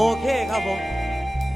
โอเคครับผม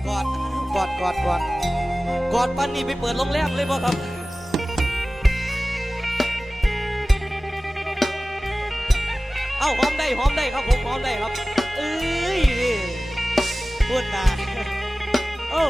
กอดกอดกอดกอดกอดปันนี่ไปเปิดโรงแรมเลยบ่ครับเอ้าหอมได้หอมได้ครับผมหอมได้ครับเอ้ยนี่พูดนาโอ้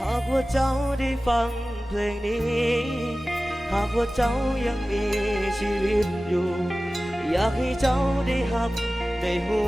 หากว่าเจ้าได้ฟังเพลงนี้ หากว่าเจ้ายังมีชีวิตอยู่ อยากให้เจ้าได้หับ ได้หู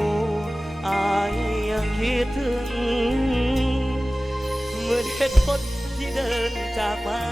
อายยังคิดถึงเหมือนเหตุผลที่เดินจากมา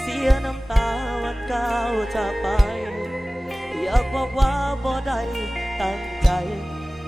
เสียน้ำตาวันก้าวจากไป อยากบอกว่าบ่ได้ตั้งใจ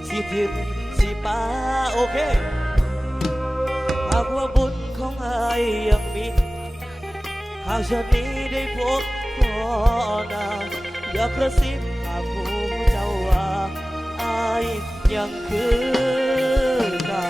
สิทิมสิปาโอเคหากว่าบุญของอายยังมีหากชาตินี้ได้พบพ่อนาอยากกระซิบหากหู อยยังคือเก่า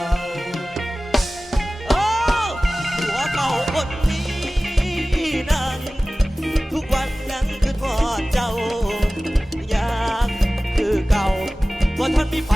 โอ้หัวเก่าคนนี้นั่นทุกวันยังคือทอดเจ้าอยากคือเก่าว่าท่านมีไป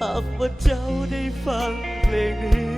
หากว่าเจ้าได้ฟังเพลงนี้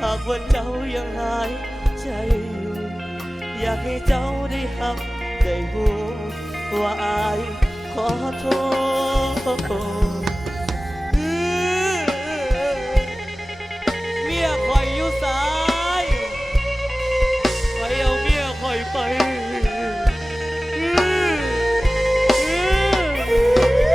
หากว่าเจ้ายังหายใจอยู่ อยากให้เจ้าได้หักได้หูว่าอายขอโทษ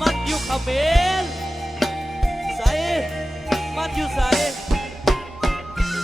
มันอยู่เขมรใส่มันอยู่ใส่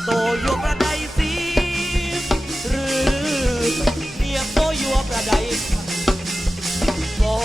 โตอยู่ประไดสีหรือเนียมโตอยู่ประไดบอ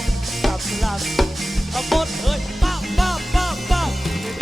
กกับหลักขบดเฮ้ยป้าป้าป้าป้า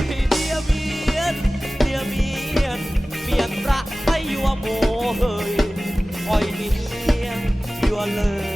เดียเมียนเดียเมียนเมียนประไทยยัวโมเฮ้ยอ้อยเนียงยัวเลย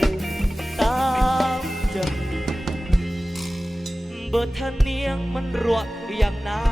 เบิดทะเนียงมันรัวอย่างนา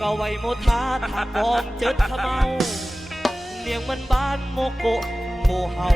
ก็ไว้โมทาถากบองเจิดขะเมาเนียงมันบ้านโมโกโมเฮา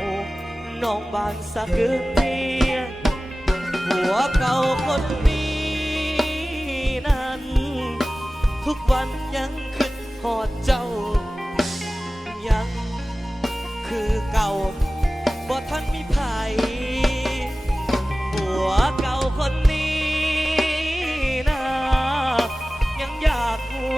น้องบ้านสะกึกเนียหัวเก่าคนนี้นั้น ทุกวันยังขึ้นหอดเจ้า ยังคือเก่า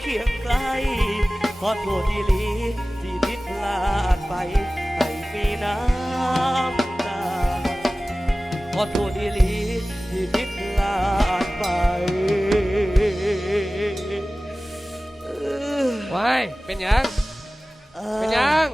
เคียงไกล ขอโทษดีหลีที่ผิดพลาดไปให้มีน้ำตาขอโทษดีหลีที่ผิดพลาดไปเออว้ายเป็นหยังเอ่อเป็นหยัง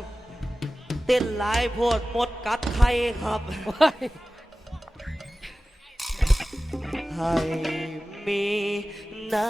เต้นหลายโพดหมดกัดไข่ครับ ว้ายให้มีน้